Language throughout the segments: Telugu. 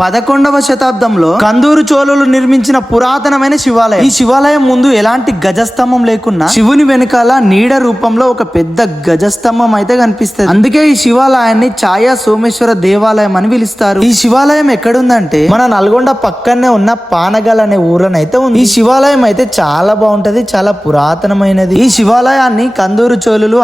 పదకొండవ శతాబ్దంలో కందూరు చోళులు నిర్మించిన పురాతనమైన శివాలయం. ఈ శివాలయం ముందు ఎలాంటి గజస్తంభం లేకున్నా శివుని వెనకాల నీడ రూపంలో ఒక పెద్ద గజస్తంభం అయితే కనిపిస్తుంది. అందుకే ఈ శివాలయాన్ని ఛాయా సోమేశ్వర దేవాలయం అని పిలుస్తారు. ఈ శివాలయం ఎక్కడుందంటే మన నల్గొండ పక్కనే ఉన్న పానగల్ అనే ఊరనైతే ఉంది. ఈ శివాలయం అయితే చాలా బాగుంటది చాలా పురాతనమైనది. ఈ శివాలయాన్ని కందూరు చోళులు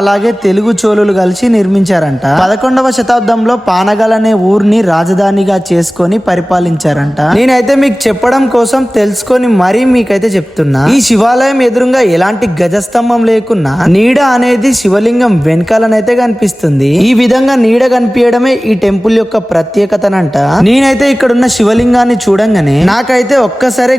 అలాగే తెలుగు చోళులు కలిసి నిర్మించారంట. పదకొండవ శతాబ్దంలో పానగల్ అనే ఊరిని రాజధానిగా చేసుకొని పరిపాలించారంట. నేనైతే మీకు చెప్పడం కోసం తెలుసుకొని మరీ మీకైతే చెప్తున్నా. ఈ శివాలయం ఎదురుగా ఎలాంటి గజస్తంభం లేకున్నా నీడ అనేది శివలింగం వెనకాలనైతే కనిపిస్తుంది. ఈ విధంగా నీడ కనిపించడమే ఈ టెంపుల్ యొక్క ప్రత్యేకతనంట. నేనైతే ఇక్కడ ఉన్న శివలింగాన్ని చూడంగానే నాకైతే ఒక్కసారి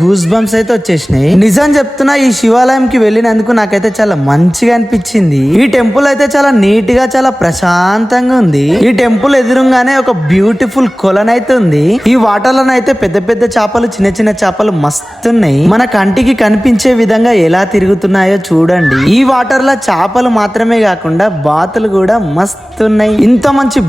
గూస్ బంప్స్ అయితే వచ్చేసినాయి. నిజం చెప్తున్నా ఈ శివాలయంకి వెళ్ళినందుకు నాకైతే చాలా మంచిగా అనిపించింది. ఈ టెంపుల్ అయితే చాలా నీట్గా చాలా ప్రశాంతంగా ఉంది. ఈ టెంపుల్ ఎదురుగానే ఒక బ్యూటిఫుల్ కొలనైతే అయితే ఉంది. ఈ వాటర్ అయితే పెద్ద పెద్ద చేపలు చిన్న చిన్న చేపలు మస్తున్నాయి. మన కంటికి కనిపించే విధంగా ఎలా తిరుగుతున్నాయో చూడండి. ఈ వాటర్లో చేపలు మాత్రమే కాకుండా బాతులు కూడా మస్తున్నాయి. ఇంత మంచి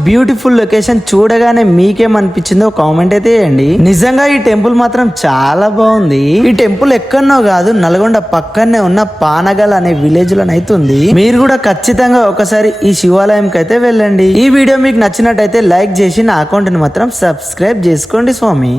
బ్యూటిఫుల్ లొకేషన్ చూడగానే మీకేమనిపించిందో కామెంట్ అయితే చేయండి. నిజంగా ఈ టెంపుల్ మాత్రం చాలా బాగుంది. ఈ టెంపుల్ ఎక్కడనో కాదు నల్గొండ పక్కనే ఉన్న పానగల్ అనే విలేజ్ లోనైతే ఉంది. మీరు కూడా ఖచ్చితంగా ఒకసారి ఈ శివాలయంకి అయితే వెళ్ళండి. ఈ వీడియో మీకు నచ్చినట్టయితే లైక్ చేసి నా అకౌంట్ని మాత్రం సబ్స్క్రైబ్ చేసి చేసుకోండి స్వామి.